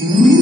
Mm-hmm.